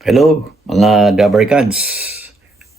Hello, mga Dabarkads.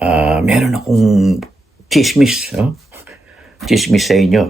Ah, meron akong chismis, oh? Chismis sa inyo.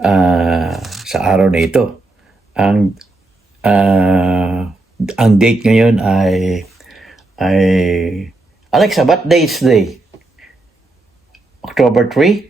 Ah, sa araw na ito. Ang ah, ang date ngayon ay ay Alexa, what day is today? October 3?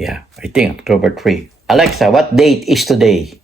Yeah, I think October 3. Alexa, what date is today?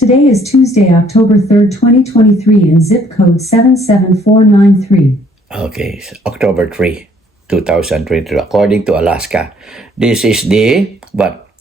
Today is Tuesday, October 3rd, 2023, and zip code 77493. Okay, October 3, 2022, according to Alaska. This is the, what?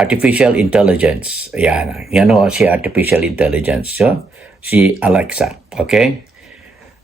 Artificial intelligence. Yan. Yan o si artificial intelligence. So, si Alexa. Okay?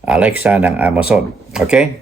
Alexa ng Amazon. Okay?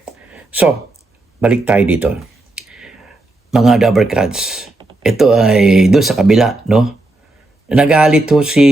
So, balik tayo dito. Mga Dabarkads, ito ay doon sa kabila, no? Nagalit ho si,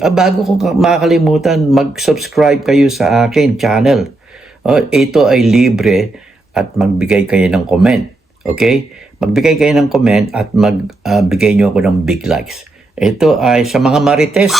ah, bago ko ka- makakalimutan, mag-subscribe kayo sa akin channel. Oh, ito ay libre at magbigay kayo ng comment. Okay? Magbigay kayo ng comment at magbigay nyo ako ng big likes. Ito ay sa mga marites.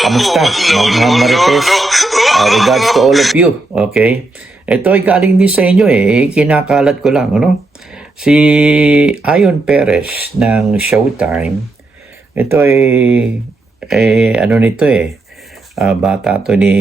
Kamusta? Mga marites. Uh, regards to all of you. Okay? Ito ay galing din sa inyo eh. Kinakalat ko lang. Ano? Si Ayon Perez ng Showtime ito ay, eh, ano nito eh, ah, bata to ni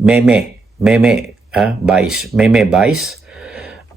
Meme, Meme, ah, Vice, Meme Vice.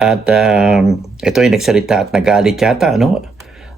At um, ito ay nagsalita at nagalit yata, no?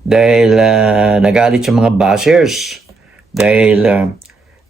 Dahil ah, nagalit yung mga bashers. Dahil ah,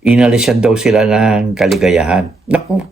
inalisan daw sila ng kaligayahan. Naku!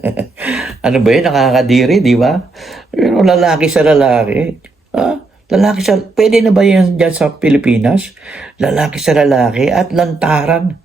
ano ba yun? Nakakadiri, di ba? Pero lalaki sa lalaki. Ah, lalaki sa... Pwede na ba yan dyan sa Pilipinas? Lalaki sa lalaki at lantaran.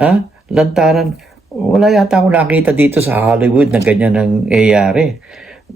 Ah, lantaran. Wala yata ako nakita dito sa Hollywood na ganyan ang nangyayari.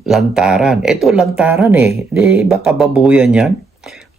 Lantaran. Ito lantaran eh. Di ba kababuyan yan?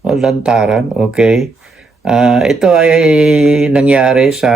O, lantaran, okay. Ah, ito ay nangyari sa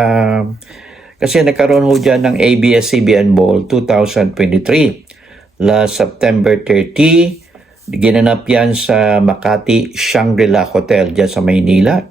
kasi nagkaroon ho dyan ng ABS-CBN Bowl 2023 last September 30 ginanap yan sa Makati Shangri-La Hotel dyan sa Maynila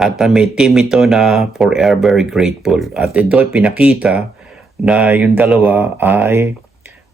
at uh, may team ito na forever grateful at ito ay pinakita na yung dalawa ay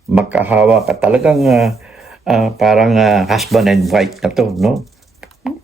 magkahawak at talagang ah, ah, parang ah, husband and wife na to no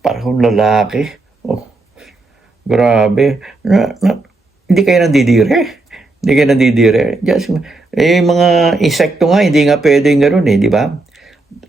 parang lalaki oh Grabe. Na, na, hindi kayo nandidire. Hindi kayo nandidire. Just, eh, mga insekto nga, hindi nga pwedeng gano'n eh, di ba?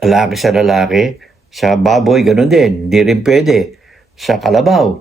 Lalaki sa lalaki. Sa baboy, gano'n din. Hindi rin pwede. Sa kalabaw.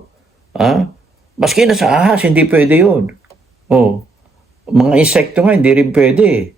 Ha? Maski na sa ahas, hindi pwede yun. Oh. Mga insekto nga, hindi rin pwede.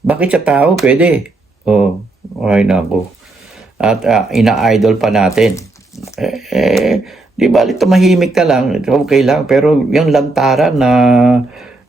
Bakit sa tao pwede? Oh. Ay, naku. At ah, ina-idol pa natin. Eh, eh, di ba, tumahimik na lang, okay lang. Pero yung lantaran na,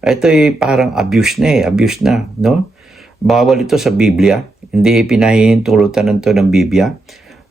ito ay parang abuse na eh, abuse na, no? Bawal ito sa Biblia, hindi pinahihintulutan ng to ng Biblia.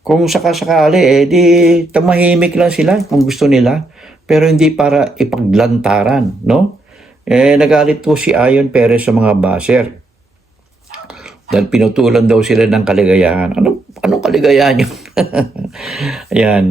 Kung sakasakali, eh, di tumahimik lang sila kung gusto nila, pero hindi para ipaglantaran, no? Eh, nagalit po si Ayon Perez sa mga baser dahil pinutulan daw sila ng kaligayahan. Ano, anong kaligayahan yun? Ayan.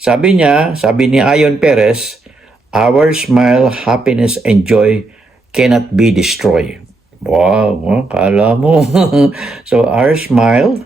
Sabi niya, sabi ni Ayon Perez, our smile, happiness, and joy cannot be destroyed. Wow, wow kala mo. so our smile,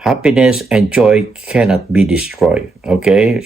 happiness, and joy cannot be destroyed. Okay?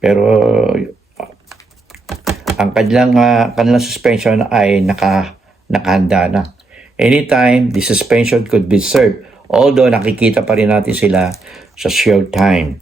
Pero ang kanilang, uh, kanilang suspension ay naka, nakahanda na. Anytime, the suspension could be served. Although nakikita pa rin natin sila sa show time.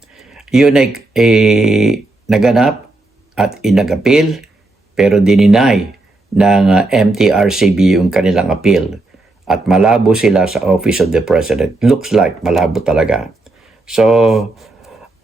Yun ay eh, naganap at inagapil pero dininay ng uh, MTRCB yung kanilang appeal. At malabo sila sa Office of the President. Looks like malabo talaga. So,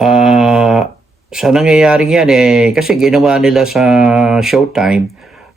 uh, sa nangyayaring yan eh, kasi ginawa nila sa Showtime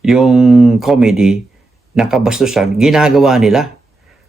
yung comedy na kabastusan, ginagawa nila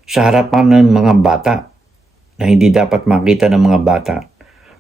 sa harapan ng mga bata na hindi dapat makita ng mga bata.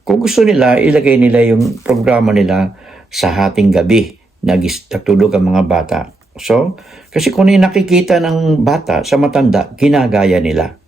Kung gusto nila, ilagay nila yung programa nila sa hating gabi na gis- natulog ang mga bata. So, kasi kung yung nakikita ng bata sa matanda, ginagaya nila.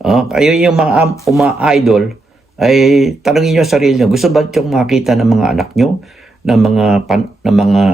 Oh, ayun yung mga um, uma-idol, ay tanongin niyo sa sarili niyo, gusto ba yung makita ng mga anak niyo, ng mga pan, ng mga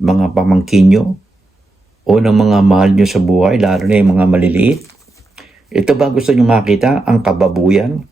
mga pamangkin niyo o ng mga mahal nyo sa buhay, lalo na yung mga maliliit. Ito ba gusto nyo makita? Ang kababuyan?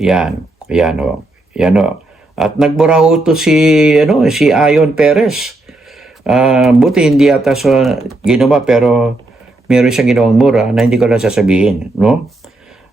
Yan. Yan o. Yan o. At nagbura to si, ano, si Ayon Perez. Ah, buti hindi yata so ginawa pero meron siyang ginawang mura na hindi ko lang sasabihin, no?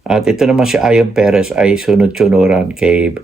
At ito naman si Ayon Perez ay sunod-sunuran kay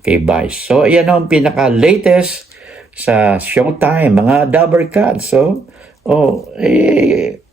kay Vice. So, yan ang pinaka-latest sa Showtime, mga Dabber Cats. So, oh, eh,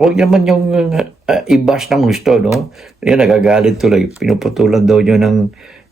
Huwag naman yung uh, i-bash ng gusto, no? Yan, nagagalit tuloy. Pinuputulan daw nyo ng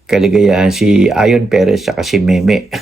kaligayahan si Ayon Perez at si Meme.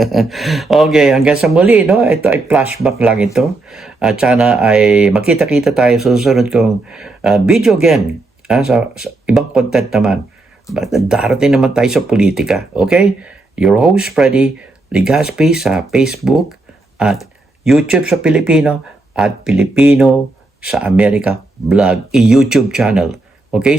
okay, hanggang sa muli, no? Ito ay flashback lang ito. At sana ay makita-kita tayo sa susunod kong uh, video game. ah, sa, sa ibang content naman. But darating naman tayo sa politika. Okay? Your host, Freddy Ligaspi sa Facebook at YouTube sa Pilipino at Pilipino sa Amerika Vlog i-YouTube channel. Okay?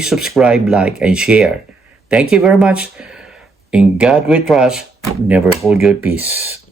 Subscribe, like, and share. Thank you very much. In God we trust. Never hold your peace.